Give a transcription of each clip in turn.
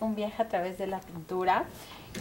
un viaje a través de la pintura.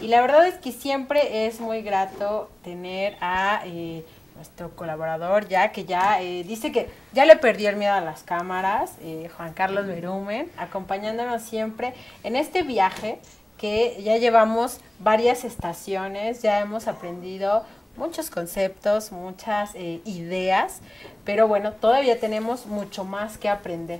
Y la verdad es que siempre es muy grato tener a eh, nuestro colaborador ya, que ya eh, dice que ya le perdió el miedo a las cámaras, eh, Juan Carlos Berumen, acompañándonos siempre en este viaje que ya llevamos varias estaciones, ya hemos aprendido muchos conceptos, muchas ideas, pero bueno, todavía tenemos mucho más que aprender.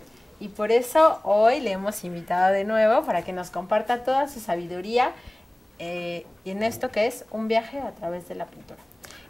Y por eso hoy le hemos invitado de nuevo para que nos comparta toda su sabiduría eh, en esto que es un viaje a través de la pintura.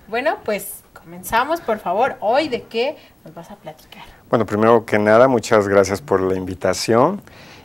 Bueno, pues comenzamos, por favor. Hoy de qué nos vas a platicar. Bueno, primero que nada, muchas gracias por la invitación.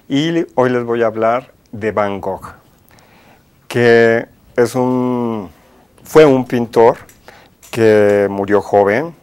Y hoy les voy a hablar de Van Gogh, que es un, fue un pintor que murió joven,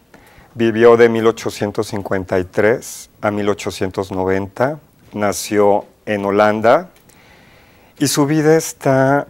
Vivió de 1853 a 1890, nació en Holanda y su vida está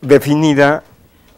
definida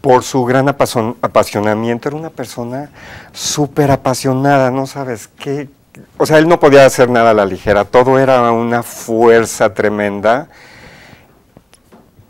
por su gran apasionamiento. Era una persona súper apasionada, no sabes qué. O sea, él no podía hacer nada a la ligera, todo era una fuerza tremenda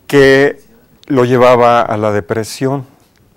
que lo llevaba a la depresión.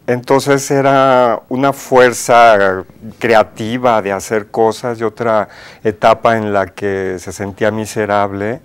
Entonces era una fuerza creativa de hacer cosas y otra etapa en la que se sentía miserable.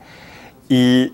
Y,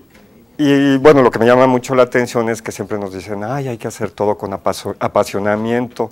bueno, lo que me llama mucho la atención es que siempre nos dicen, ay, hay que hacer todo con apasionamiento.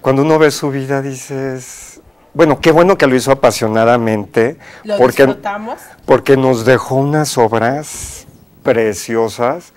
Cuando uno ve su vida dices, bueno, qué bueno que lo hizo apasionadamente. ¿Lo porque, disfrutamos? Porque nos dejó unas obras preciosas,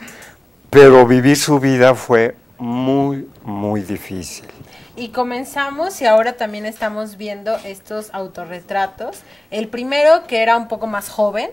pero vivir su vida fue muy, muy difícil. Y comenzamos y ahora también estamos viendo estos autorretratos. El primero que era un poco más joven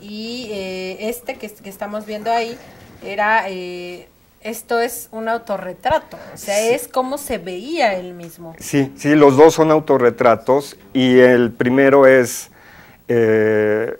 y eh, este que, estamos viendo ahí era, eh, esto es un autorretrato, o sea, es como se veía él mismo. Sí, sí, los dos son autorretratos y el primero es, eh,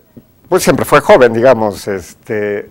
pues siempre fue joven, digamos, este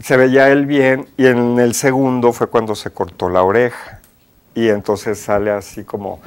se veía él bien y en el segundo fue cuando se cortó la oreja y entonces sale así como,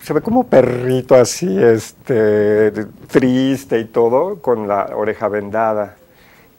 se ve como perrito así, este, triste y todo, con la oreja vendada,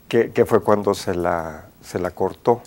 que, que fue cuando se la, se la cortó.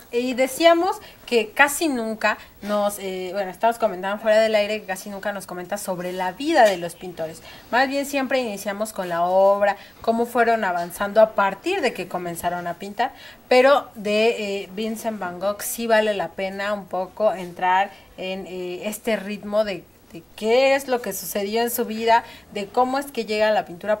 Y, decíamos que casi nunca nos, eh, bueno, estábamos comentando fuera del aire que casi nunca nos comenta sobre la vida de los pintores. Más bien siempre iniciamos con la obra, cómo fueron avanzando a partir de que comenzaron a pintar, pero de eh, Vincent Van Gogh sí vale la pena un poco entrar en eh, este ritmo de de qué es lo que sucedió en su vida, de cómo es que llega a la pintura,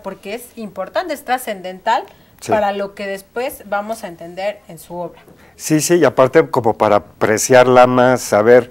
porque es importante, es trascendental para lo que después vamos a entender en su obra. Sí, sí, y aparte como para apreciarla más, saber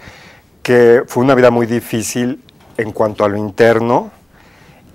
que fue una vida muy difícil en cuanto a lo interno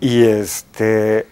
y este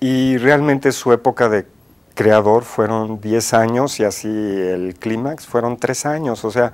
y realmente su época de creador fueron 10 años y así el clímax fueron 3 años, o sea,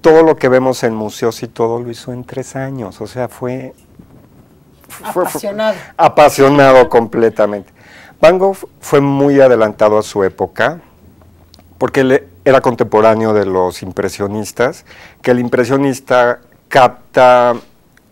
todo lo que vemos en museos y todo lo hizo en 3 años, o sea, fue apasionado. apasionado completamente. Van Gogh fue muy adelantado a su época, porque él era contemporáneo de los impresionistas, que el impresionista capta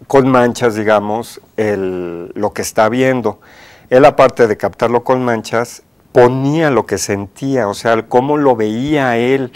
con manchas, digamos, lo que está viendo. Él, aparte de captarlo con manchas, ponía lo que sentía, o sea, cómo lo veía él.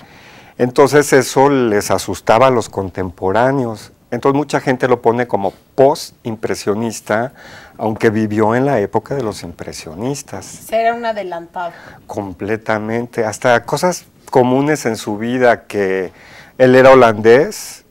Entonces eso les asustaba a los contemporáneos. Entonces mucha gente lo pone como post-impresionista, aunque vivió en la época de los impresionistas. Era un adelantado. Completamente, hasta cosas comunes en su vida, que él era holandés,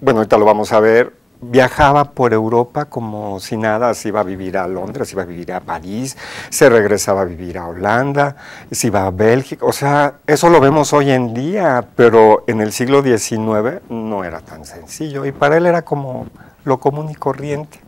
bueno, ahorita lo vamos a ver, viajaba por Europa como si nada, se iba a vivir a Londres, se iba a vivir a París, se regresaba a vivir a Holanda, se iba a Bélgica, o sea, eso lo vemos hoy en día, pero en el siglo XIX no era tan sencillo y para él era como lo común y corriente.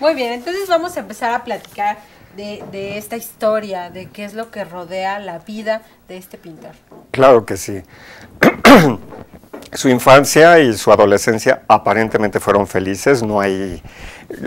Muy bien, entonces vamos a empezar a platicar de, de esta historia, de qué es lo que rodea la vida de este pintor. Claro que sí. su infancia y su adolescencia aparentemente fueron felices, no hay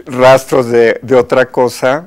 rastros de, otra cosa,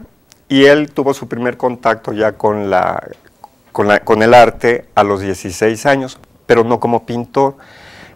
y él tuvo su primer contacto ya con, la, con, el arte a los 16 años, pero no como pintor,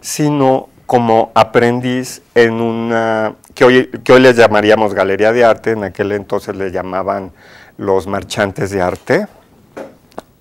sino como aprendiz en una, que hoy, que hoy les llamaríamos galería de arte, en aquel entonces le llamaban los marchantes de arte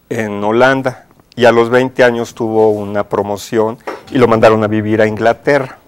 en Holanda. Y a los 20 años tuvo una promoción y lo mandaron a vivir a Inglaterra.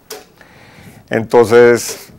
Entonces,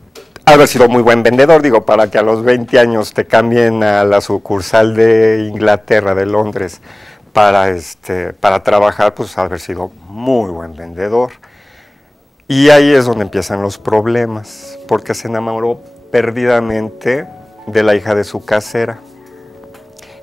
haber sido muy buen vendedor, digo, para que a los 20 años te cambien a la sucursal de Inglaterra, de Londres, para, este, para trabajar, pues haber sido muy buen vendedor. Y ahí es donde empiezan los problemas, porque se enamoró perdidamente de la hija de su casera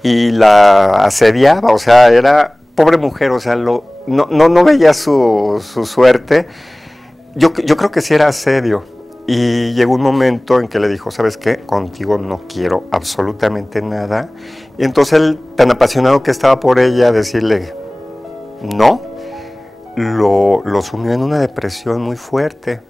y la asediaba, o sea, era pobre mujer, o sea, lo, no, no, veía su, suerte. Yo, yo creo que sí era asedio. Y llegó un momento en que le dijo, ¿sabes qué? Contigo no quiero absolutamente nada. Y entonces él, tan apasionado que estaba por ella, decirle no, lo, lo sumió en una depresión muy fuerte.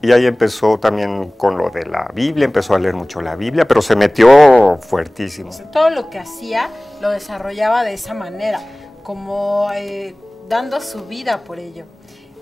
Y ahí empezó también con lo de la Biblia, empezó a leer mucho la Biblia, pero se metió fuertísimo. Todo lo que hacía lo desarrollaba de esa manera, como eh, dando su vida por ello.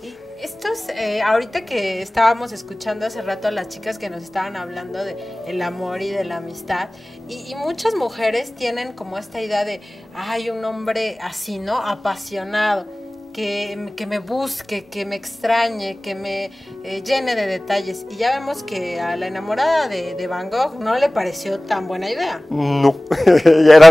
Y esto es, eh, ahorita que estábamos escuchando hace rato a las chicas que nos estaban hablando de el amor y de la amistad, y, y muchas mujeres tienen como esta idea de, hay un hombre así, ¿no? Apasionado que, me busque, que me extrañe, que me eh, llene de detalles. Y ya vemos que a la enamorada de, Van Gogh no le pareció tan buena idea. No, ya era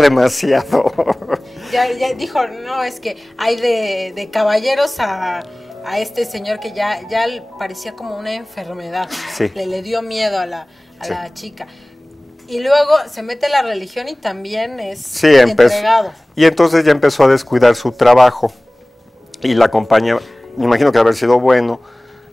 demasiado. ya, dijo, no, es que hay de, caballeros a, este señor que ya, ya parecía como una enfermedad. Le, le dio miedo a la, chica. Y luego se mete la religión y también es sí, entregado. Y entonces ya empezó a descuidar su trabajo y la compañía, me imagino que haber sido bueno,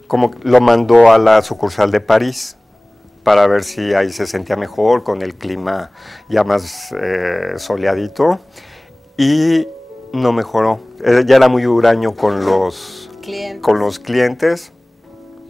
como lo mandó a la sucursal de París para ver si ahí se sentía mejor con el clima ya más eh, soleadito y no mejoró. Eh, ya era muy huraño con los clientes. con los clientes.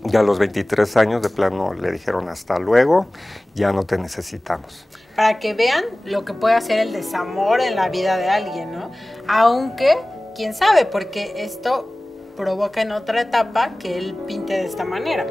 Ya a los 23 años de plano le dijeron hasta luego, ya no te necesitamos. Para que vean lo que puede hacer el desamor en la vida de alguien, ¿no? Aunque quién sabe, porque esto provoca en otra etapa que él pinte de esta manera.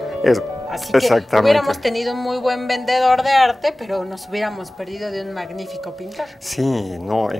Así que hubiéramos tenido un muy buen vendedor de arte, pero nos hubiéramos perdido de un magnífico pintor. Sí, no,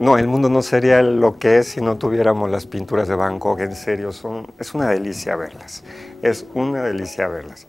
no, el mundo no sería lo que es si no tuviéramos las pinturas de Van Gogh, en serio, son, es una delicia verlas, es una delicia verlas.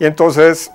Y entonces,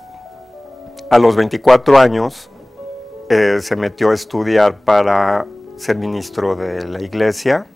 a los 24 años, eh, se metió a estudiar para ser ministro de la iglesia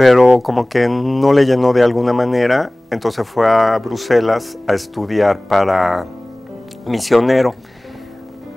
pero como que no le llenó de alguna manera, entonces fue a Bruselas a estudiar para misionero.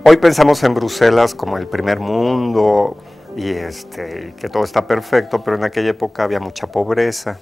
Hoy pensamos en Bruselas como el primer mundo y este, que todo está perfecto, pero en aquella época había mucha pobreza.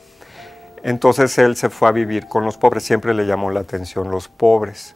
Entonces él se fue a vivir con los pobres, siempre le llamó la atención los pobres.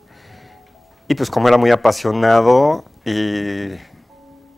Y pues como era muy apasionado y,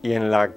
y en la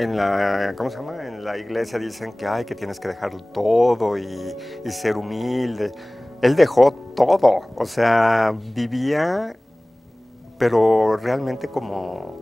en la, ¿cómo se llama? En la iglesia dicen que, ay, que tienes que dejar todo y, ser humilde. Él dejó todo, o sea, vivía, pero realmente como,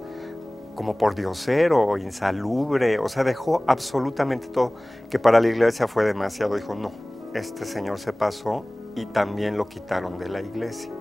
como por diosero, insalubre, o sea, dejó absolutamente todo, que para la iglesia fue demasiado. Dijo, no, este señor se pasó y también lo quitaron de la iglesia.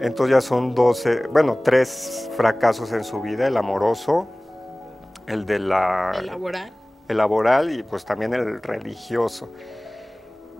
Entonces ya son 12, bueno, tres fracasos en su vida, el amoroso, el de la... El laboral. El laboral y pues también el religioso.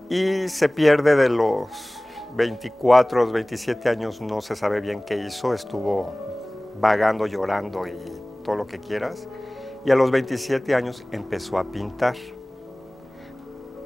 Y se pierde de los 24, los 27 años, no se sabe bien qué hizo, estuvo vagando, llorando y todo lo que quieras. Y a los 27 años empezó a pintar.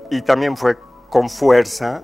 Y también fue con fuerza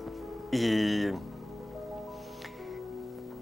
y,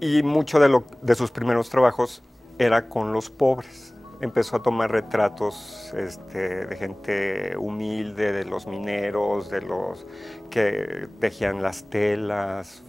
y mucho de, lo, de sus primeros trabajos era con los pobres empezó a tomar retratos este, de gente humilde, de los mineros, de los que tejían las telas,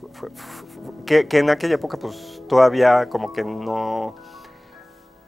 que, en aquella época pues todavía como que no...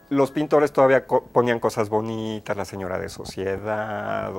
Los pintores todavía ponían cosas bonitas, la señora de sociedad,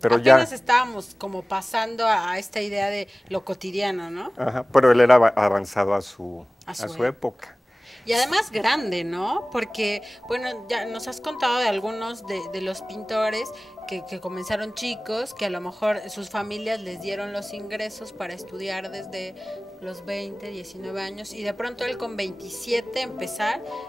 pero Apenas ya... estábamos como pasando a, esta idea de lo cotidiano, ¿no? Ajá, pero él era avanzado a su, a su, su época. Y además grande, ¿no? Porque, bueno, ya nos has contado de algunos de, los pintores que, que, comenzaron chicos, que a lo mejor sus familias les dieron los ingresos para estudiar desde los 20, 19 años, y de pronto él con 27 empezar,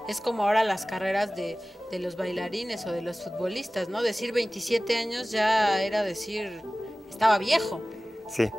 es como ahora las carreras de, de los bailarines o de los futbolistas, ¿no? Decir 27 años ya era decir, estaba viejo. Sí.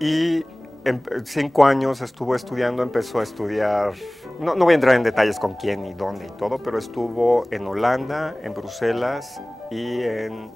Y en cinco años estuvo estudiando, empezó a estudiar, no, no, voy a entrar en detalles con quién y dónde y todo, pero estuvo en Holanda, en Bruselas y en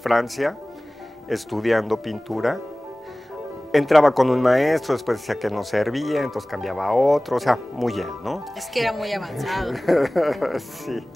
Francia estudiando pintura. Entraba con un maestro, después decía que no servía, entonces cambiaba a otro, o sea, muy él, ¿no? Es que era muy avanzado. sí.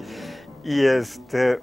Y este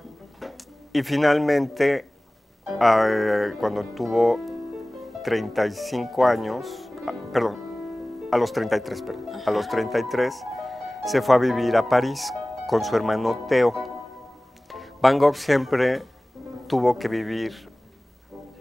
y finalmente uh, cuando tuvo 35 años, perdón, a los 33, perdón, a los 33 se fue a vivir a París con su hermano Theo. Van Gogh siempre tuvo que vivir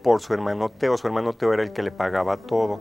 por su hermano Theo. Su hermano Theo era el que le pagaba todo.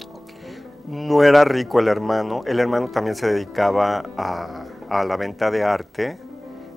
No era rico el hermano. El hermano también se dedicaba a, a la venta de arte.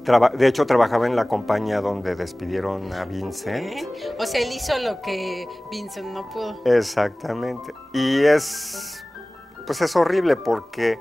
Traba de hecho, trabajaba en la compañía donde despidieron a Vincent. ¿Eh? O sea, él hizo lo que Vincent no pudo. Exactamente. Y es, pues es horrible porque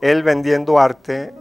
él vendiendo arte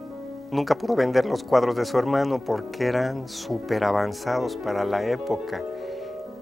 nunca pudo vender los cuadros de su hermano porque eran súper avanzados para la época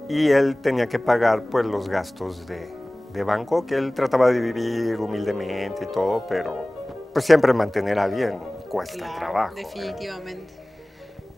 y él tenía que pagar pues los gastos de, de, banco, que él trataba de vivir humildemente y todo, pero pues siempre mantener a alguien cuesta Claro, trabajo. Definitivamente.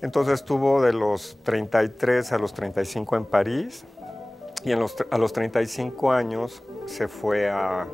Entonces estuvo de los 33 a los 35 en París y en los, a los 35 años se fue a,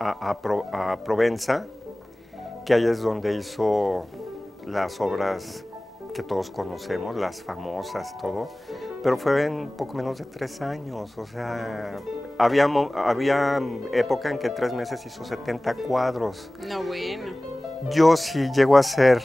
a, a, Pro, a Provenza, que ahí es donde hizo las obras que todos conocemos, las famosas, todo pero fue en poco menos de tres años. O sea, había, había época en que tres meses hizo 70 cuadros. No, bueno. Yo si llego a hacer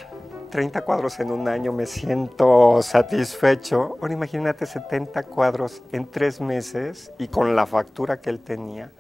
30 cuadros en un año me siento satisfecho. Ahora imagínate 70 cuadros en tres meses y con la factura que él tenía.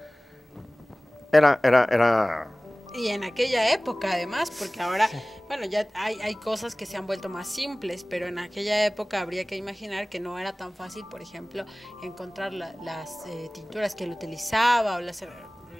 Era, era, era y en aquella época además, porque ahora, sí. bueno, ya hay, hay cosas que se han vuelto más simples, pero en aquella época habría que imaginar que no era tan fácil, por ejemplo, encontrar la, las eh, tinturas que él utilizaba o las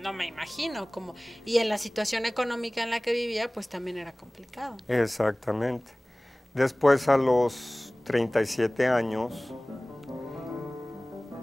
no me imagino como y en la situación económica en la que vivía pues también era complicado. Exactamente. Después a los 37 años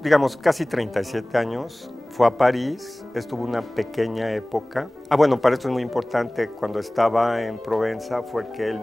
digamos casi 37 años fue a París, estuvo una pequeña época. Ah, bueno, para esto es muy importante, cuando estaba en Provenza fue que él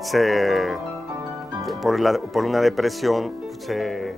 se, por, la, por una depresión, se,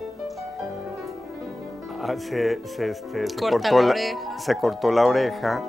se, se, este, se cortó, la la, se cortó la oreja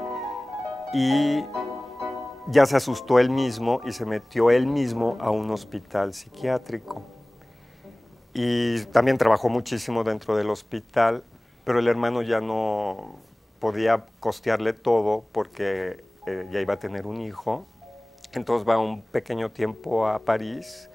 y ya se asustó él mismo y se metió él mismo a un hospital psiquiátrico. Y también trabajó muchísimo dentro del hospital pero el hermano ya no podía costearle todo porque eh, ya iba a tener un hijo. Entonces va un pequeño tiempo a París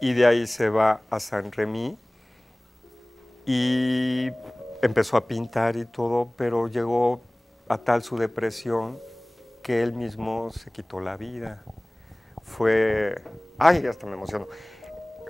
y de ahí se va a San Remy y empezó a pintar y todo, pero llegó a tal su depresión que él mismo se quitó la vida. Fue, ay, hasta me emociono.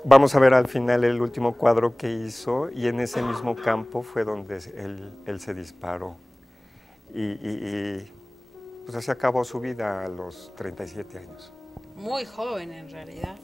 Vamos a ver al final el último cuadro que hizo y en ese mismo campo fue donde él, él se disparó. Y, pues así acabó su vida a los 37 años. Muy joven en realidad.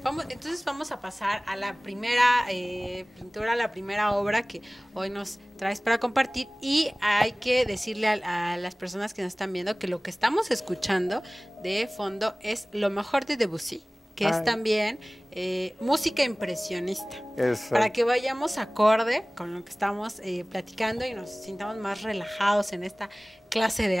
Vamos, entonces vamos a pasar a la primera eh, pintura, a la primera obra que hoy nos traes para compartir y hay que decirle a, a, las personas que nos están viendo que lo que estamos escuchando de fondo es lo mejor de Debussy que Ay. es también eh, música impresionista. Exacto. Para que vayamos acorde con lo que estamos eh, platicando y nos sintamos más relajados en esta clase de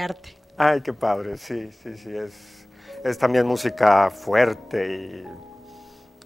arte. Ay, qué padre, sí, sí, sí, es, es también música fuerte y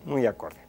muy acorde.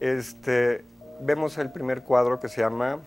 Este, vemos el primer cuadro que se llama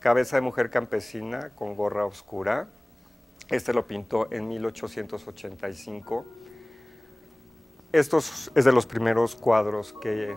Cabeza de mujer campesina con gorra oscura. Este lo pintó en 1885 esto es de los primeros cuadros que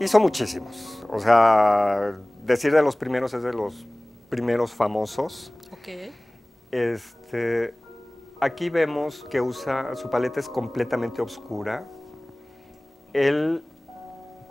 hizo muchísimos. O sea, decir de los primeros es de los primeros famosos. Okay. Este, aquí vemos que usa, su paleta es completamente oscura. Él,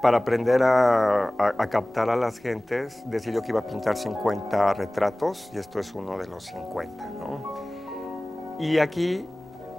para aprender a, captar a las gentes, decidió que iba a pintar 50 retratos y esto es uno de los 50, ¿no? Y aquí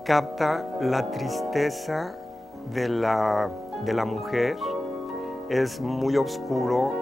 capta la tristeza de la, de la mujer. Es muy oscuro,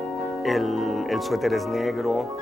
el, suéter es negro,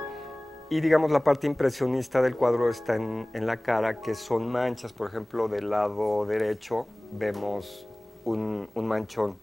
y digamos la parte impresionista del cuadro está en, la cara, que son manchas. Por ejemplo, del lado derecho vemos un manchón,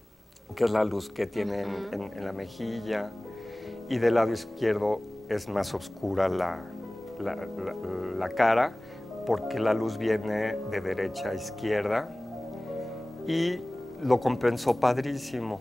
que es la luz que tiene en, en- en la mejilla. Y del lado izquierdo es más oscura la, la- la- la cara, porque la luz viene de derecha a izquierda. Y lo compensó padrísimo.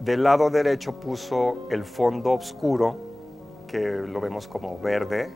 Del lado derecho puso el fondo oscuro, que lo vemos como verde,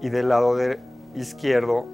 y del lado de- izquierdo,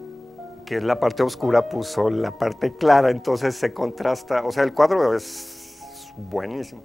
que es la parte oscura, puso la parte clara, entonces se contrasta, o sea, el cuadro es buenísimo.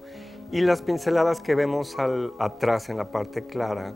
Y las pinceladas que vemos al- atrás en la parte clara,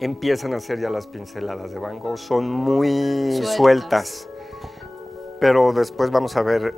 empiezan a ser ya las pinceladas de Van Gogh, son muy Sueltas. sueltas, pero después vamos a ver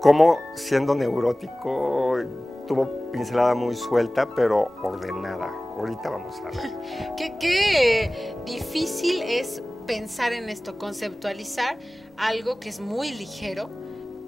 cómo siendo neurótico tuvo pincelada muy suelta, pero ordenada. Ahorita vamos a ver. Qué, qué difícil es pensar en esto, conceptualizar algo que es muy ligero,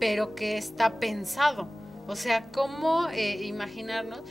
pero que está pensado. O sea, cómo eh, imaginarnos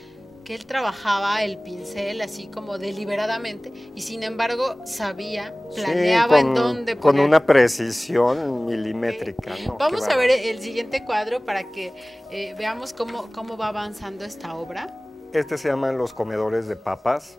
que él trabajaba el pincel así como deliberadamente y sin embargo sabía, Sí, planeaba en con- dónde Con poner. una precisión milimétrica, ¿no? Vamos a ver el siguiente cuadro para que eh, veamos cómo, cómo va avanzando esta obra. Este se llaman los comedores de papas.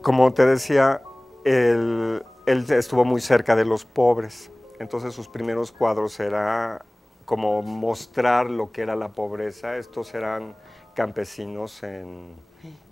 Como te decía, él, estuvo muy cerca de los pobres. Entonces sus primeros cuadros era como mostrar lo que era la pobreza. Estos eran campesinos en,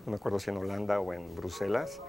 no me acuerdo si en Holanda o en Bruselas.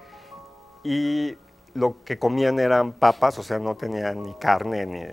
Y lo que comían eran papas, o sea, no tenían ni carne, ni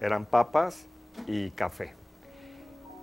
eran papas y café.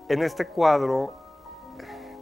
En este cuadro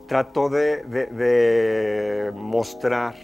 trató de mostrar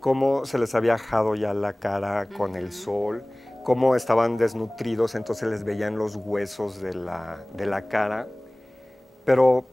cómo se les había ajado ya la cara con el sol, cómo estaban desnutridos, entonces les veían los huesos de la, de la cara, pero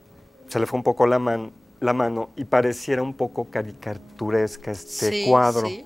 se le fue un poco la, man- la mano y pareciera un poco caricaturesca este Sí, cuadro. sí.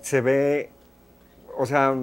Se ve, o sea,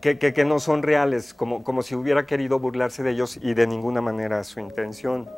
que, que- que no son reales, como, como si hubiera querido burlarse de ellos y de ninguna manera su intención.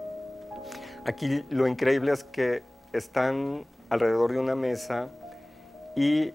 Aquí lo increíble es que están alrededor de una mesa y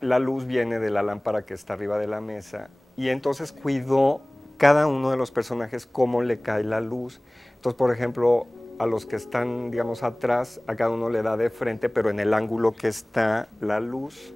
la luz viene de la lámpara que está arriba de la mesa y entonces cuidó cada uno de los personajes cómo le cae la luz. Entonces, por ejemplo, a los que están, digamos, atrás, a cada uno le da de frente, pero en el ángulo que está la luz.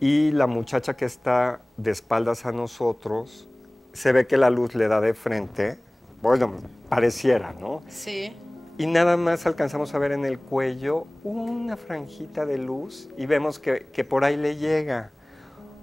Y la muchacha que está de espaldas a nosotros, se ve que la luz le da de frente, bueno, pareciera, ¿no? Sí. Y nada más alcanzamos a ver en el cuello una franjita de luz y vemos que, que por ahí le llega.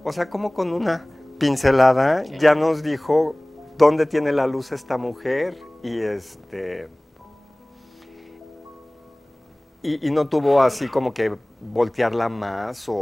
O sea, como con una pincelada ya nos dijo dónde tiene la luz esta mujer y este... Y, y no tuvo así como que voltearla más o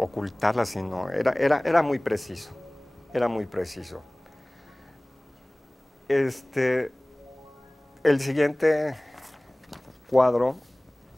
ocultarla, sino era, era, era muy preciso, era muy preciso. Este, el siguiente cuadro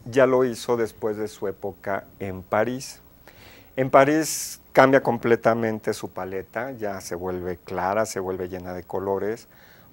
ya lo hizo después de su época en París. En París cambia completamente su paleta, ya se vuelve clara, se vuelve llena de colores,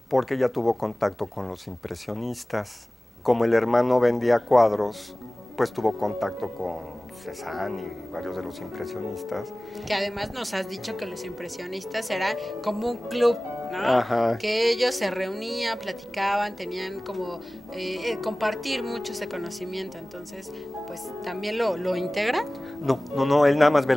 porque ya tuvo contacto con los impresionistas. Como el hermano vendía cuadros, pues tuvo contacto con Cézanne y varios de los impresionistas. Que además nos has dicho que los impresionistas eran como un club, ¿no? Ajá. Que ellos se reunían, platicaban, tenían como eh, eh, compartir mucho ese conocimiento. Entonces, pues también lo, lo integran. No, no, no, él nada más ve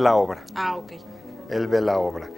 la obra. Ah, ok. él ve la obra.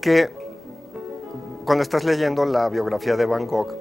Que cuando estás leyendo la biografía de Van Gogh,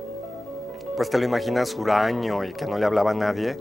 pues te lo imaginas huraño y que no le hablaba a nadie,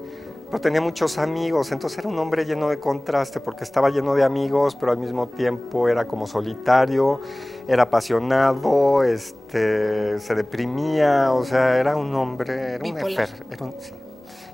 pero tenía muchos amigos, entonces era un hombre lleno de contraste porque estaba lleno de amigos, pero al mismo tiempo era como solitario, era apasionado, este, se deprimía, o sea, era un hombre, era un Bipolar. enfer- era un- sí,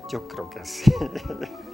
yo creo que sí.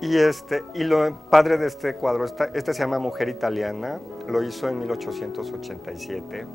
Y, este, y lo padre de este cuadro, esta- este se llama Mujer Italiana, lo hizo en 1887.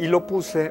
Y lo puse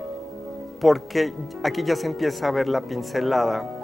porque aquí ya se empieza a ver la pincelada.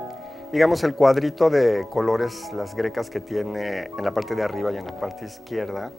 Digamos, el cuadrito de colores, las grecas que tiene en la parte de arriba y en la parte izquierda,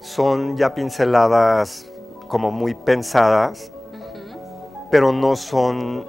son ya pinceladas como muy pensadas, pero no son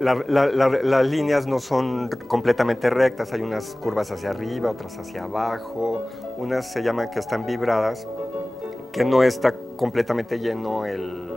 la- la- la- las líneas no son completamente rectas, hay unas curvas hacia arriba, otras hacia abajo, unas se llaman que están vibradas, que no está completamente lleno el,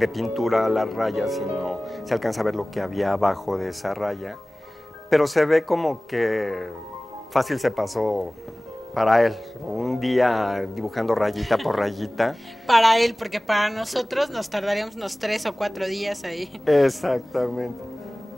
de pintura la raya, sino se alcanza a ver lo que había abajo de esa raya, pero se ve como que fácil se pasó para él, un día dibujando rayita por rayita. Para él, porque para nosotros nos tardaríamos unos tres o cuatro días ahí. Exactamente.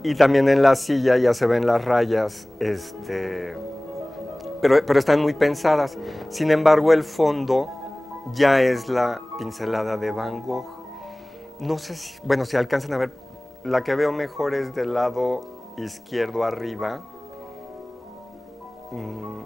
Y también en la silla ya se ven las rayas, este, pero, pero están muy pensadas. Sin embargo, el fondo ya es la pincelada de Van Gogh. No sé si, bueno, si alcanzan a ver, la que veo mejor es del lado izquierdo arriba. Mm,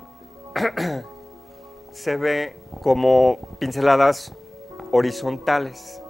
se ve como pinceladas horizontales.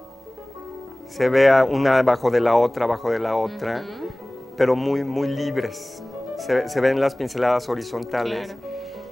Se ve una abajo de la otra, abajo de la otra, pero muy, muy libres. Se, se ven las pinceladas horizontales claro.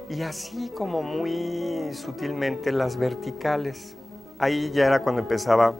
y así como muy sutilmente las verticales. Ahí ya era cuando empezaba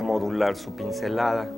a modular su pincelada.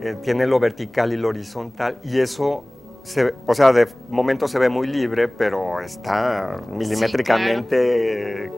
Eh, tiene lo vertical y lo horizontal y eso, se, o sea, de momento se ve muy libre, pero está milimétricamente,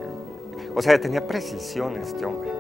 o sea, tenía precisión este hombre.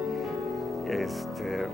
Este,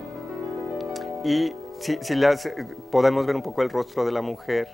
y si, si le hace- podemos ver un poco el rostro de la mujer,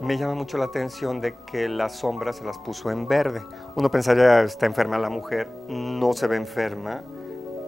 me llama mucho la atención de que las sombras se las puso en verde. Uno pensaría, está enferma la mujer, no se ve enferma,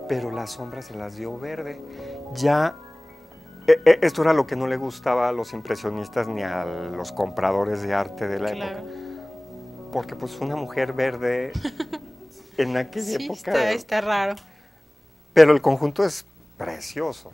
pero las sombras se las dio verde. Ya, e- e- esto era lo que no le gustaba a los impresionistas ni a los compradores de arte de la Claro. época. Porque pues una mujer verde en aquella Sí, época... está, está raro. Pero el conjunto es precioso.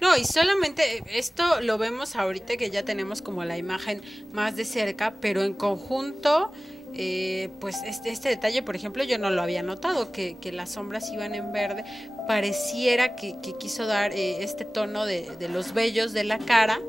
No, y solamente esto lo vemos ahorita que ya tenemos como la imagen más de cerca, pero en conjunto, eh, pues este, este detalle, por ejemplo, yo no lo había notado, que, que las sombras iban en verde, pareciera que, que quiso dar eh, este tono de, de los vellos de la cara,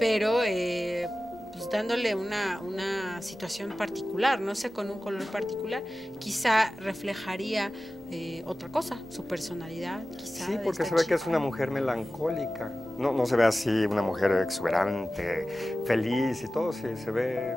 pero eh, pues dándole una, una situación particular, no sé, con un color particular, quizá reflejaría eh, otra cosa, su personalidad, quizá. Sí, porque se ve que es una mujer melancólica. No, no se ve así una mujer exuberante, feliz y todo, sí, se ve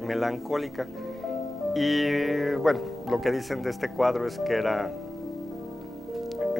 melancólica. Y bueno, lo que dicen de este cuadro es que era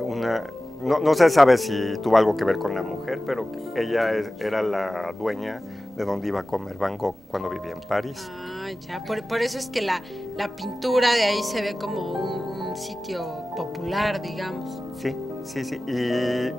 una... No, no se sabe si tuvo algo que ver con la mujer, pero ella es- era la dueña de donde iba a comer Van Gogh cuando vivía en París. Ah, ya. Por, por eso es que la, la pintura de ahí se ve como un, un sitio popular, digamos. Sí, sí, sí. Y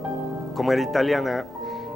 como era italiana,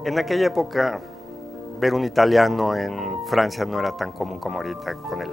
en aquella época ver un italiano en Francia no era tan común como ahorita con el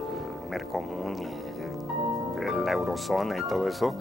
Mercomún y la eurozona y todo eso.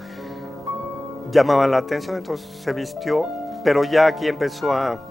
Llamaba la atención, entonces se vistió, pero ya aquí empezó a,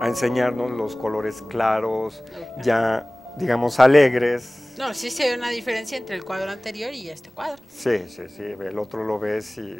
a enseñarnos los colores claros, ya digamos alegres. No, sí se ve una diferencia entre el cuadro anterior y este cuadro. Sí, sí, sí. El otro lo ves y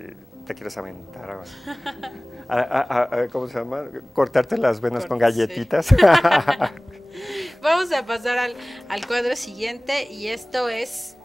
te quieres aventar. a- a- ¿Cómo se llama? Cortarte las venas con sí. galletitas. Vamos a pasar al, al cuadro siguiente y esto es...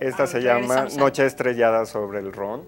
Esta Ah, se llama Noche estrellada sobre el Ron.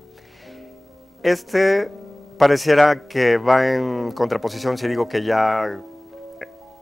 Este pareciera que va en contraposición si digo que ya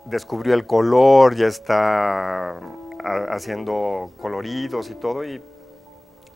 descubrió el color, ya está ha- haciendo coloridos y todo, y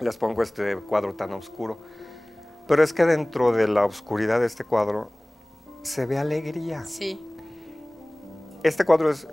les pongo este cuadro tan oscuro. Pero es que dentro de la oscuridad de este cuadro se ve alegría. Sí, Este cuadro es...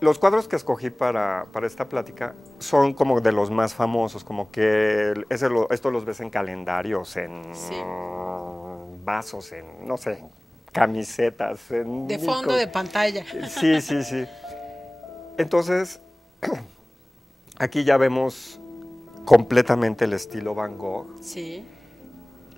Los cuadros que escogí para, para esta plática son como de los más famosos, como que ese lo- esto los ves en calendarios, en Sí. vasos, en, no sé, camisetas. En de fondo de pantalla. Sí, sí, sí. Entonces, aquí ya vemos completamente el estilo Van Gogh. Sí,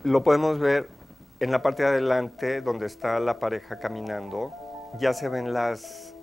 Lo podemos ver en la parte de adelante, donde está la pareja caminando, ya se ven las,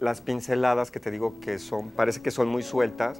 las pinceladas que te digo que son, parece que son muy sueltas,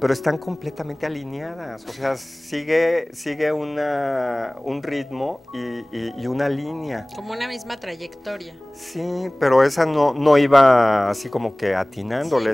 pero están completamente alineadas. O sea, sigue, sigue una, un ritmo y, una línea. Como una misma trayectoria. Sí, pero esa no, no iba así como que atinándole.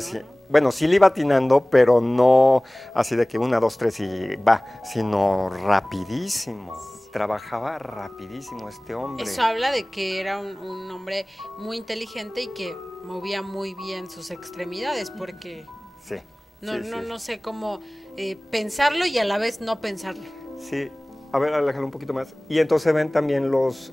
Bueno, sí le iba atinando, pero no así de que una, dos, tres y va, sino rapidísimo trabajaba rapidísimo este hombre. Eso habla de que era un, hombre muy inteligente y que movía muy bien sus extremidades, porque sí, no, no, no sé cómo eh, pensarlo y a la vez no pensarlo. Sí, a ver, aléjalo un poquito más. Y entonces ven también los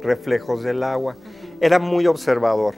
reflejos del agua. Era muy observador.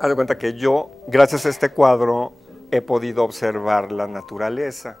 Haz de cuenta que yo, gracias a este cuadro, he podido observar la naturaleza.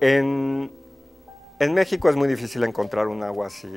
En, en México es muy difícil encontrar un agua así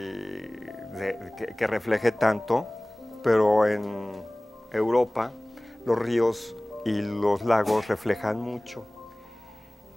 que, refleje tanto, pero en Europa los ríos y los lagos reflejan mucho.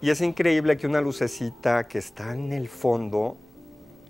Y es increíble que una lucecita que está en el fondo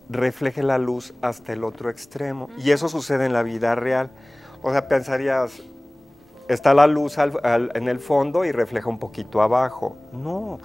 refleje la luz hasta el otro extremo. Y eso sucede en la vida real. O sea, pensarías, está la luz en el fondo y refleja un poquito abajo. No,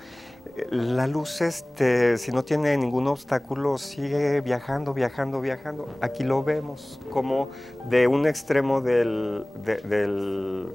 la luz, este, si no tiene ningún obstáculo, sigue viajando, viajando, viajando. Aquí lo vemos, como de un extremo del, del,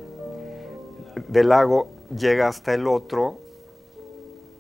lago llega hasta el otro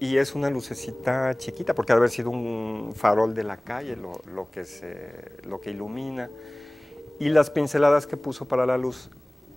y es una lucecita chiquita, porque debe haber sido un farol de la calle lo, que se, lo que ilumina. Y las pinceladas que puso para la luz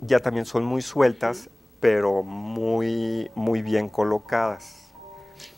ya también son muy sueltas, pero muy, muy bien colocadas.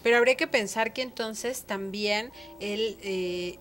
Pero habría que pensar que entonces también él eh,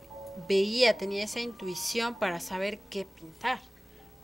veía, tenía esa intuición para saber qué pintar.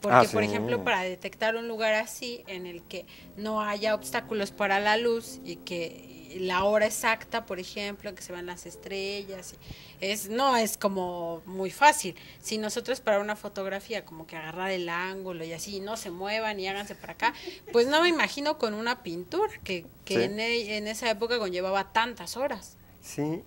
Porque, ah, por ejemplo, para detectar un lugar así en el que no haya obstáculos para la luz y que la hora exacta, por ejemplo, que se van las estrellas. Es, no es como muy fácil. Si nosotros para una fotografía como que agarrar el ángulo y así, no se muevan y háganse para acá, pues no me imagino con una pintura que, que en, e, en, esa época conllevaba tantas horas. Sí,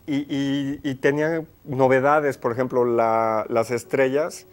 y, y, tenía novedades, por ejemplo, las estrellas.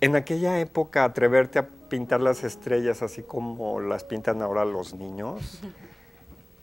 En aquella época, atreverte a pintar las estrellas así como las pintan ahora los niños,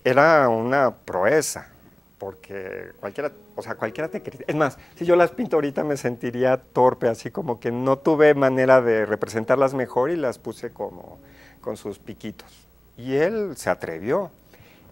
era una proeza, porque cualquiera, o sea, cualquiera te critica. Es más, si yo las pinto ahorita me sentiría torpe, así como que no tuve manera de representarlas mejor y las puse como con sus piquitos. Y él se atrevió.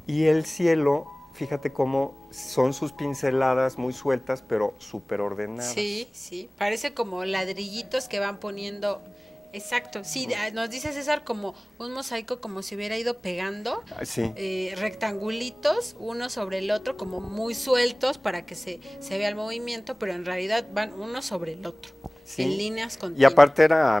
Y el cielo, fíjate cómo son sus pinceladas muy sueltas, pero súper ordenadas. Sí, sí, parece como ladrillitos que van poniendo Exacto, sí, ah, nos dice César como un mosaico como si hubiera ido pegando ah, eh, rectangulitos uno sobre el otro como muy sueltos para que se, se vea el movimiento, pero en realidad van uno sobre el otro, en líneas continuas. Y aparte era a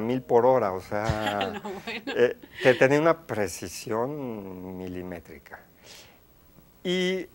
mil por hora, o sea, eh, que tenía una precisión milimétrica. Y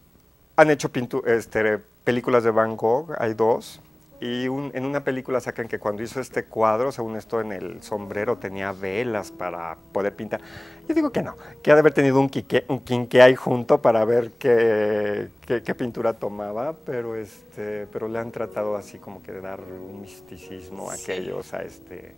han hecho este, películas de Van Gogh, hay dos, y en una película sacan que cuando hizo este cuadro, según esto en el sombrero tenía velas para poder pintar. Yo digo que no, que ha de haber tenido un, quique, un quinqué junto para ver qué, qué, pintura tomaba, pero, este, pero le han tratado así como que de dar un misticismo a aquellos, a este...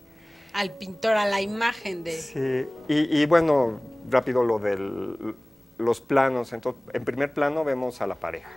Al pintor, a la imagen de... Sí, y, bueno, rápido lo de los planos. Entonces, en primer plano vemos a la pareja.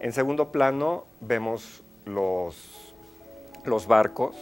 En segundo plano vemos los, los barcos.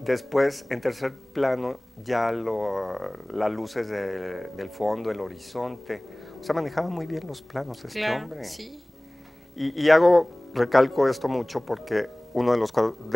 después, en tercer plano, ya las luces del fondo, el horizonte. O sea, manejaba muy bien los planos este hombre. Sí. Y, hago, recalco esto mucho porque uno de los,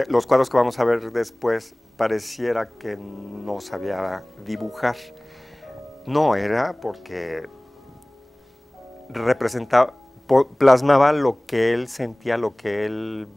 los cuadros que vamos a ver después pareciera que no sabía dibujar. No, era porque representaba, plasmaba lo que él sentía, lo que él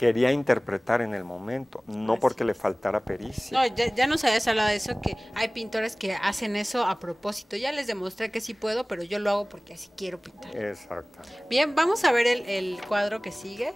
quería interpretar en el momento, no porque le faltara pericia. No, ya, no nos habías hablado de eso, que hay pintores que hacen eso a propósito. Ya les demostré que sí puedo, pero yo lo hago porque así quiero pintar. Exacto. Bien, vamos a ver el, cuadro que sigue.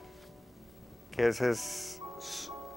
Que ese es...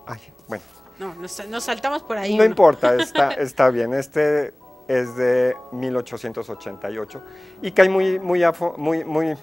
Ay, bueno. No, nos, saltamos por ahí. No importa, está, está bien. Este es de 1888 y cae muy, muy, muy, muy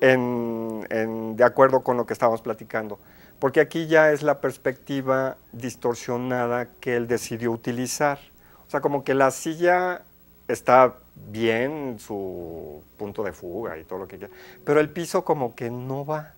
en, de acuerdo con lo que estábamos platicando, porque aquí ya es la perspectiva distorsionada que él decidió utilizar. O sea, como que la silla está bien, su punto de fuga y todo lo que quiera, pero el piso como que no va.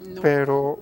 No. Pero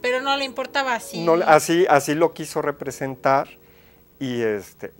Pero no le importaba así. no, así, así lo quiso representar y, este,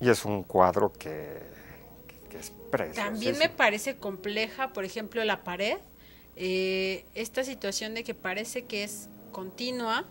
y es un cuadro que, que- es precioso. También me parece compleja, por ejemplo, la pared. eh, esta situación de que parece que es continua,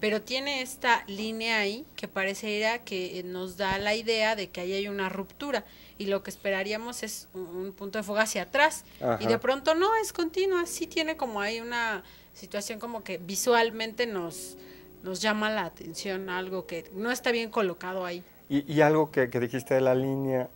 pero tiene esta línea ahí que pareciera que eh, nos da la idea de que ahí hay una ruptura y lo que esperaríamos es un, un punto de fuga hacia atrás y de pronto no es continua, sí tiene como ahí una situación como que visualmente nos nos llama la atención algo que no está bien colocado ahí. Y, y algo que, que dijiste de la línea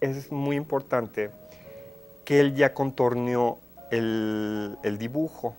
es muy importante, que él ya contorneó el, el dibujo.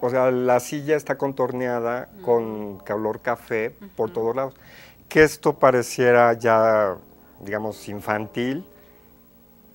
O sea, la silla está contorneada con color café por todos lados. Que esto pareciera ya, digamos, infantil,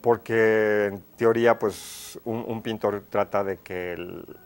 porque en teoría, pues, un, pintor trata de que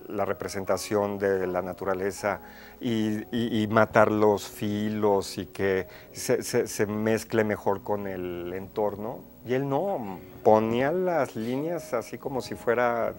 la representación de la naturaleza y, matar los filos y que se, se- se mezcle mejor con el entorno. Y él no, ponía las líneas así como si fuera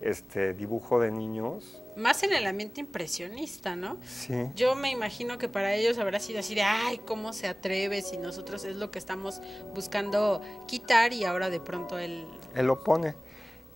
este dibujo de niños. Más en el ambiente impresionista, ¿no? Sí. Yo me imagino que para ellos habrá sido así de, ay, ¿cómo se atreve si nosotros es lo que estamos buscando quitar y ahora de pronto él... él lo pone.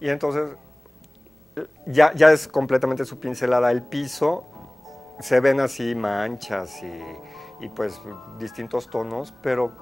Y entonces ya, ya es completamente su pincelada. El piso se ven así manchas y, y, pues distintos tonos, pero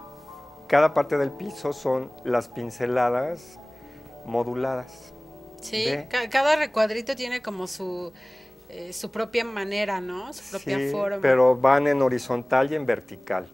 cada parte del piso son las pinceladas moduladas. Sí, ca- cada recuadrito tiene como su, eh, su propia manera, ¿no? Su propia Sí, forma. pero van en horizontal y en vertical.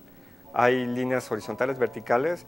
Hay líneas horizontales, verticales,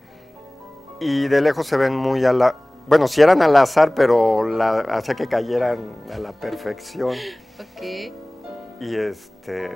y de lejos se ven muy a la... Bueno, si eran al azar, pero la, hacía que cayeran a la perfección. Ok. Y este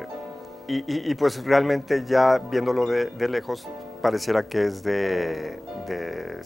y, y- y, pues realmente ya viéndolo de, de lejos pareciera que es de, de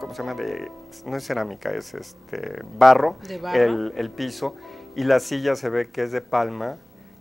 ¿cómo se llama? De, no es cerámica, es este barro, ¿De barro? El, el piso y la silla se ve que es de palma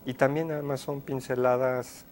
y también además son pinceladas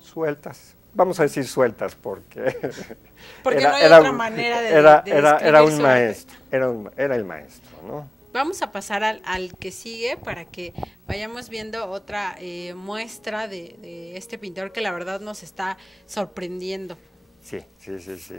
sueltas. Vamos a decir sueltas porque Porque no hay otra manera de- era, de era, era un maestro, era, un- era el maestro, ¿no? Vamos a pasar al, al que sigue para que vayamos viendo otra eh, muestra de, de este pintor que la verdad nos está sorprendiendo. Sí, sí, sí, sí.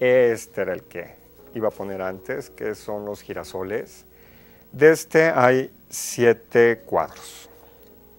Este era el que iba a poner antes, que son los girasoles. De este hay siete cuadros.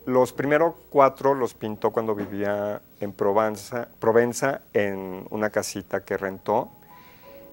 Los primeros cuatro los pintó cuando vivía en Provenza, en una casita que rentó.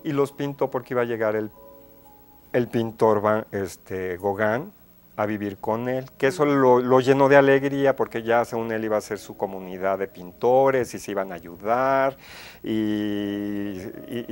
Y los pintó porque iba a llegar el, el pintor este, Gauguin a vivir con él, que eso lo, llenó de alegría porque ya según él iba a ser su comunidad de pintores y se iban a ayudar y,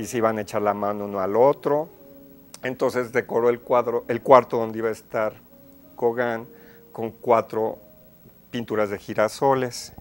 se iban a echar la mano uno al otro. Entonces decoró el cuadro, el cuarto donde iba a estar Gauguin con cuatro pinturas de girasoles.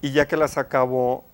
Y ya que las acabó,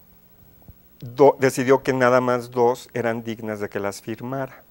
decidió que nada más dos eran dignas de que las firmara.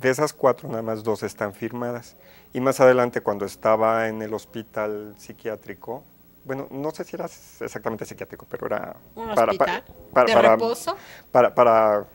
De esas cuatro, nada más dos están firmadas. Y más adelante, cuando estaba en el hospital psiquiátrico, bueno, no sé si era exactamente psiquiátrico, pero era ¿Un para, hospital para- de para- reposo? para, para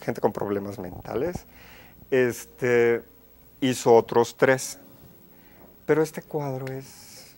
gente con problemas mentales, este, hizo otros tres. Pero este cuadro es...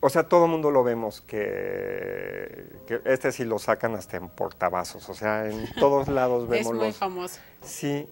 O sea, todo el mundo lo vemos que, que este sí lo sacan hasta en portavasos. O sea, en todos lados Es vemos muy los... famoso. Sí.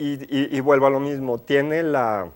Y, y- y vuelvo a lo mismo. Tiene la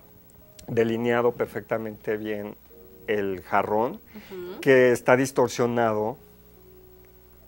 delineado perfectamente bien el jarrón, que está distorsionado.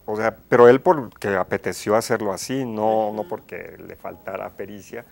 O sea, pero él porque apeteció hacerlo así, no, no porque le faltara pericia.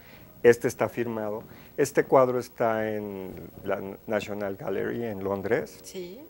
Este está firmado. Este cuadro está en la National Gallery en Londres. Sí.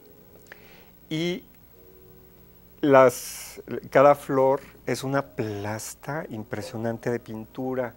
Y las, cada flor es una plasta impresionante de pintura,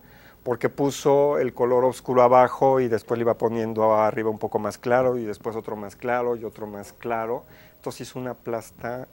porque puso el color oscuro abajo y después le iba poniendo arriba un poco más claro y después otro más claro y otro más claro. Entonces hizo una plasta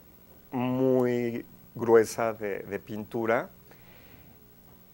muy gruesa de, de pintura.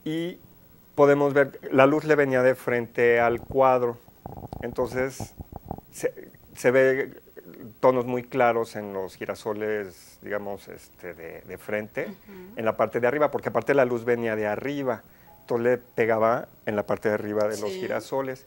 Y podemos ver, la luz le venía de frente al cuadro. Entonces, se, se ve tonos muy claros en los girasoles, digamos, este, de, de frente, en la parte de arriba, porque aparte la luz venía de arriba, le pegaba en la parte de arriba de los Sí. girasoles.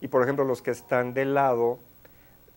Y por ejemplo, los que están de lado,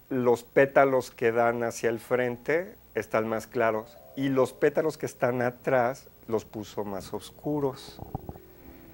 los pétalos que dan hacia el frente están más claros, y los pétalos que están atrás los puso más oscuros.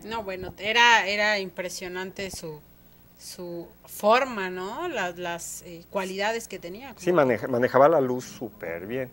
No, bueno, era, era impresionante su, su forma, ¿no? Las, las eh, cualidades que tenía. Sí, maneja- manejaba la luz súper bien.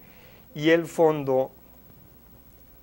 Y el fondo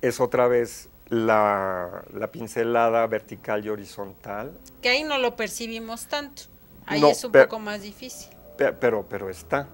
es otra vez la, la pincelada vertical y horizontal, Que ahí no lo percibimos tanto. Ahí No, es un poco más difícil. pe- pero, pero está.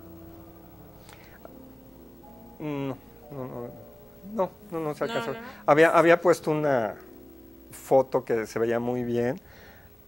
No, no, no, no, no, no se alcanzó. no, no. Había, había puesto una foto que se veía muy bien,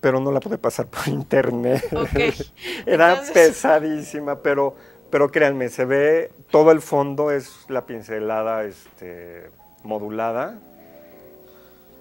pero no la pude pasar por internet. Era Entonces- pesadísima, pero, pero créanme, se ve, todo el fondo es la pincelada este, modulada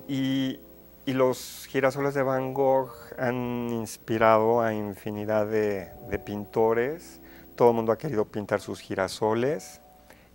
y, y los girasoles de Van Gogh han inspirado a infinidad de, de pintores. Todo el mundo ha querido pintar sus girasoles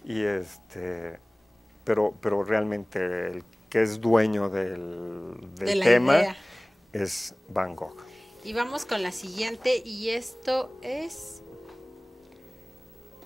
y este, pero, pero realmente el que es dueño del, del De la tema idea. es Van Gogh. Y vamos con la siguiente, y esto es.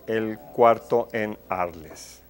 el cuarto en Arles.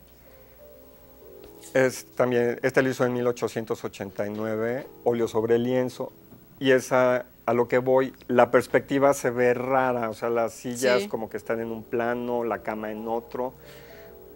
Es también, este lo hizo en 1889, óleo sobre lienzo, y esa, a lo que voy, la perspectiva se ve rara, o sea, las sillas Sí. como que están en un plano, la cama en otro,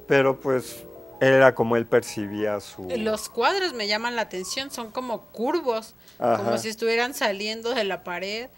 pero pues era como él percibía su... Los cuadros me llaman la atención, son como curvos, Ajá. como si estuvieran saliendo de la pared.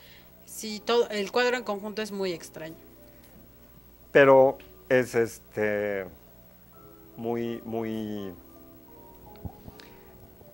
Sí, todo, el cuadro en conjunto es muy extraño. pero es este muy muy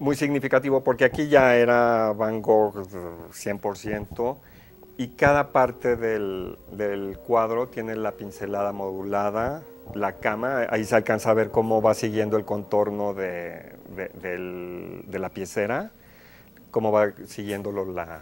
muy significativo porque aquí ya era Van Gogh eh, 100% y cada parte del, cuadro tiene la pincelada modulada, la cama, ahí se alcanza a ver cómo va siguiendo el contorno de, la piecera, cómo va siguiéndolo la,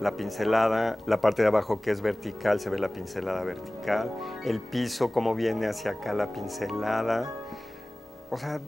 la pincelada, la parte de abajo que es vertical, se ve la pincelada vertical, el piso, cómo viene hacia acá la pincelada. O sea,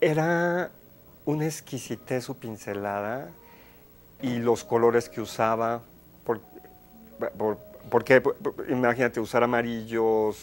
era una exquisitez su pincelada y los colores que usaba. por- por- porque, por- por- imagínate, usar amarillos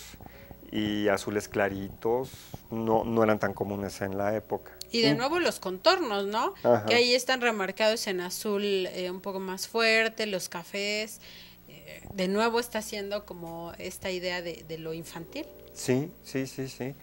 y azules claritos no, no eran tan comunes en la época. Y de nuevo los contornos, ¿no? Ajá. Que ahí están remarcados en azul eh, un poco más fuerte, los cafés. eh, de nuevo está haciendo como esta idea de, de lo infantil. Sí, sí, sí, sí.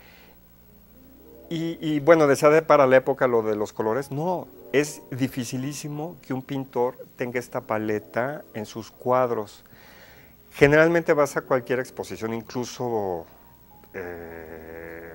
Y, y, bueno, decía de para la época lo de los colores, no, es dificilísimo que un pintor tenga esta paleta en sus cuadros. Generalmente vas a cualquier exposición, incluso eh,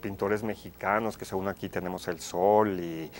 pintores mexicanos, que según aquí tenemos el sol, y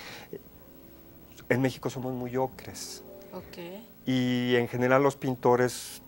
en México somos muy ocres. Ok. Y en general los pintores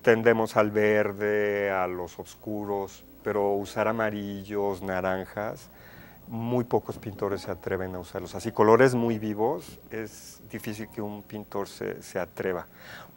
tendemos al verde, a los oscuros, pero usar amarillos, naranjas, muy pocos pintores se atreven a usarlos. Así, colores muy vivos, es difícil que un pintor se, se atreva,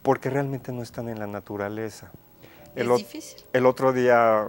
porque realmente no están en la naturaleza. Es o- difícil. el otro día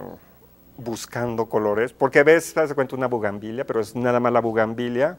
buscando colores, porque ves, te das cuenta una bugambilia, pero es nada más la bugambilia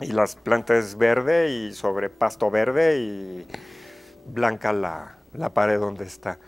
y las plantas es verde y sobre pasto verde y blanca la, la pared donde está.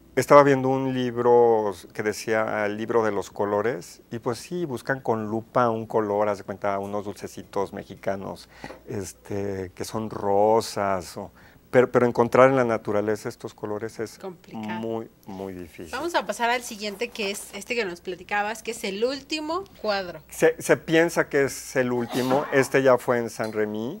Estaba viendo un libro que decía el libro de los colores y pues sí, buscan con lupa un color, haz de cuenta unos dulcecitos mexicanos este, que son rosas, o- pero, pero encontrar en la naturaleza estos colores es Complicado. muy, muy difícil. Vamos a pasar al siguiente, que es este que nos platicabas, que es el último cuadro. Se, se piensa que es el último, este ya fue en San Remy,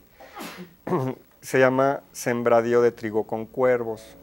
se llama Sembradío de trigo con cuervos.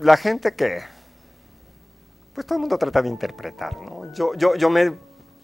La gente que, pues todo el mundo trata de interpretar, ¿no? Yo, yo, yo me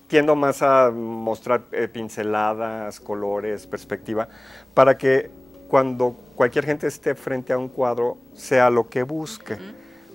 tiendo más a mostrar eh, pinceladas, colores, perspectiva, para que cuando cualquier gente esté frente a un cuadro sea lo que busque.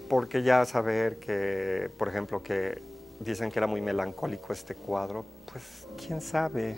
Porque ya saber que, por ejemplo, que dicen que era muy melancólico este cuadro, pues quién sabe.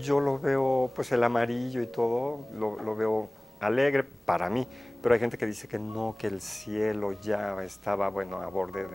Yo lo veo, pues el amarillo y todo, lo, lo veo alegre para mí, pero hay gente que dice que no, que el cielo ya estaba, bueno, a borde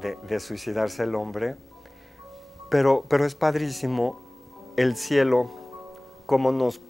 de, de suicidarse el hombre. Pero, pero es padrísimo el cielo, como nos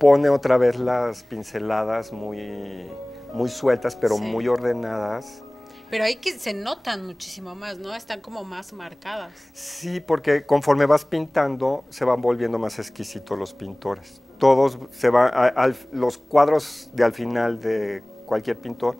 pone otra vez las pinceladas muy, muy sueltas, pero Sí. muy ordenadas. Pero ahí que se notan muchísimo más, ¿no? Están como más marcadas. Sí, porque conforme vas pintando, se van volviendo más exquisitos los pintores. Todos se van, a- al- los cuadros de al final de cualquier pintor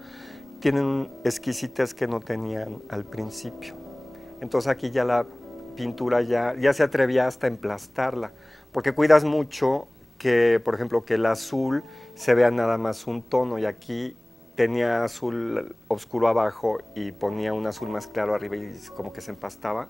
tienen exquisitez que no tenían al principio. Entonces aquí ya la pintura ya, ya se atrevía hasta a emplastarla, porque cuidas mucho que, por ejemplo, que el azul se vea nada más un tono y aquí tenía azul oscuro abajo y ponía un azul más claro arriba y como que se empastaba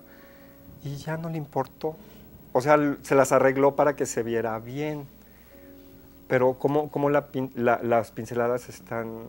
y ya no le importó. O sea, se las arregló para que se viera bien. Pero como, como la la- las pinceladas están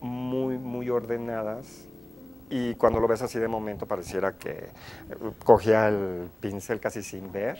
muy, muy ordenadas y cuando lo ves así de momento pareciera que eh, cogía el pincel casi sin ver,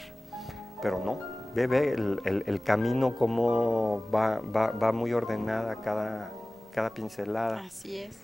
pero no. Ve, ve el, el- el camino como va, va, va muy ordenada cada, cada pincelada. Así es.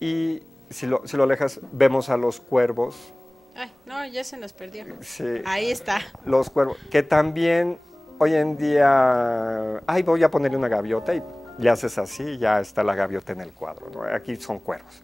Y si lo, si lo alejas, vemos a los cuervos. Ay, no, ya se nos perdió. Sí, Ahí está. los cuervos, que también hoy en día, ay, voy a ponerle una gaviota y le haces así, ya está la gaviota en el cuadro. ¿no? Aquí son cuervos.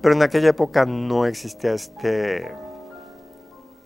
Pero en aquella época no existía este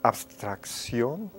abstracción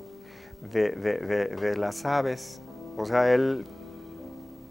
de- de las aves. O sea, él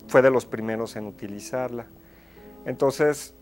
fue de los primeros en utilizarla. Entonces,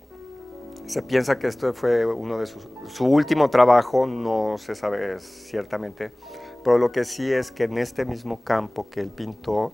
se piensa que esto fue uno de sus, su último trabajo, no se sabe ciertamente, pero lo que sí es que en este mismo campo que él pintó,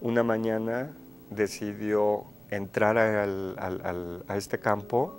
una mañana decidió entrar al- al- al- a este campo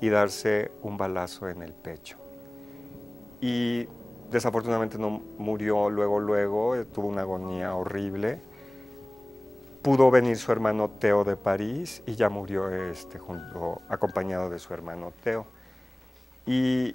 y darse un balazo en el pecho. Y desafortunadamente no murió luego, luego, eh, tuvo una agonía horrible. Pudo venir su hermano Teo de París y ya murió este, junto, acompañado de su hermano Teo. Y,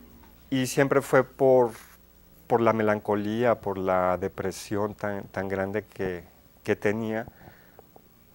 y siempre fue por, por la melancolía, por la depresión tan, tan grande que, que tenía.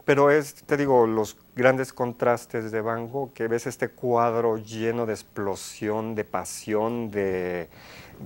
Pero es, te digo, los grandes contrastes de Van Gogh, que ves este cuadro lleno de explosión, de pasión, de,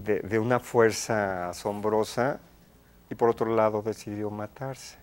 de- de una fuerza asombrosa, y por otro lado decidió matarse.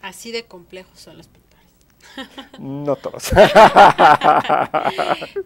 Así de complejos son los. No todos.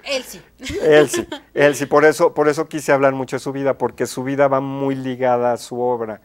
Él sí. él sí, él sí. Por eso, por eso quise hablar mucho de su vida, porque su vida va muy ligada a su obra.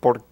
Por-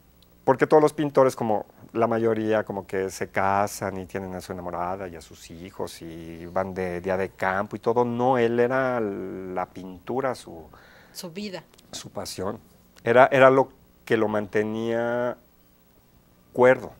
porque todos los pintores, como la mayoría, como que se casan y tienen a su enamorada y a sus hijos y van de día de campo y todo. No, él era la pintura, su, Su vida. su pasión. Era, era lo que lo mantenía cuerdo.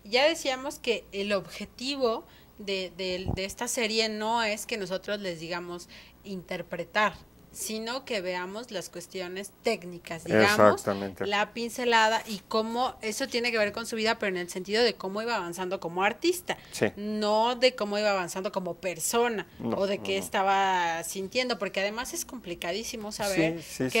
Ya decíamos que el objetivo de, de- de esta serie no es que nosotros les digamos interpretar, sino que veamos las cuestiones técnicas, digamos, la pincelada y cómo eso tiene que ver con su vida, pero en el sentido de cómo iba avanzando como artista, Sí. no de cómo iba avanzando como persona No, o de qué no. estaba sintiendo, porque además es complicadísimo saber Sí, sí, qué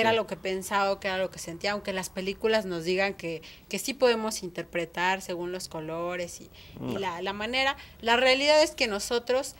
era lo que pensaba o qué era lo que sentía, aunque las películas nos digan que, que sí podemos interpretar según los colores y, y la, la manera. La realidad es que nosotros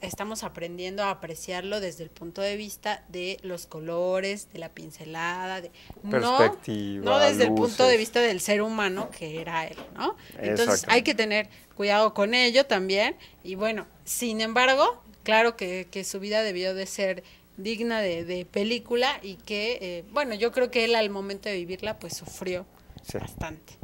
estamos aprendiendo a apreciarlo desde el punto de vista de los colores, de la pincelada, de no, Perspectiva, no desde el punto de vista del ser humano que era él, ¿no? Entonces hay que tener cuidado con ello también y bueno, sin embargo, claro que, que su vida debió de ser digna de, de película y que, eh, bueno, yo creo que él al momento de vivirla pues sufrió Sí. bastante.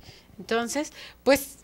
Entonces, pues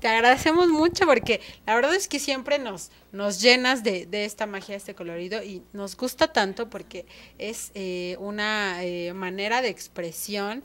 te agradecemos mucho porque la verdad es que siempre nos, nos llenas de, de esta magia, de este colorido y nos gusta tanto porque es eh, una eh, manera de expresión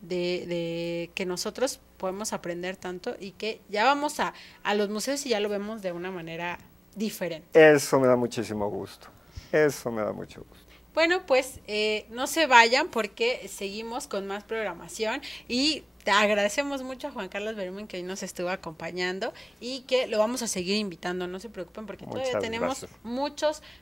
de, de que nosotros podemos aprender tanto y que ya vamos a, a los museos y ya lo vemos de una manera diferente. Eso me da muchísimo gusto. Eso me da mucho gusto. Bueno, pues eh, no se vayan porque seguimos con más programación y te agradecemos mucho a Juan Carlos Berumen que hoy nos estuvo acompañando y que lo vamos a seguir invitando, no se preocupen porque Muchas todavía tenemos gracias. muchos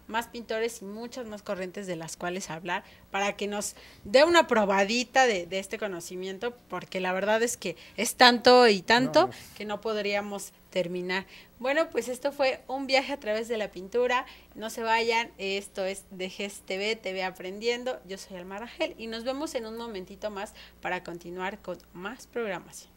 más pintores y muchas más corrientes de las cuales hablar para que nos dé una probadita de, de este conocimiento porque la verdad es que es tanto y tanto No, que no podríamos terminar. Bueno, pues esto fue un viaje a través de la pintura. No se vayan, esto es de GES TV, TV Aprendiendo. Yo soy Alma Rangel y nos vemos en un momentito más para continuar con más programación.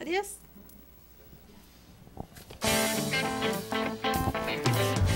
Adiós.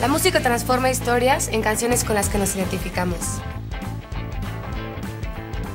La música transforma historias en canciones con las que nos identificamos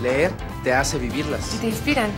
Leer te hace vivirlas. y te inspiran.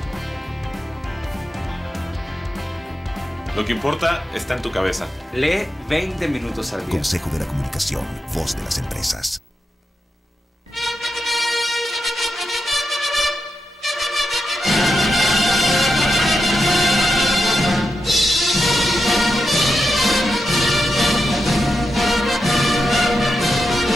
Lo que importa está en tu cabeza. Lee 20 minutos al día. Consejo de la Comunicación, voz de las empresas.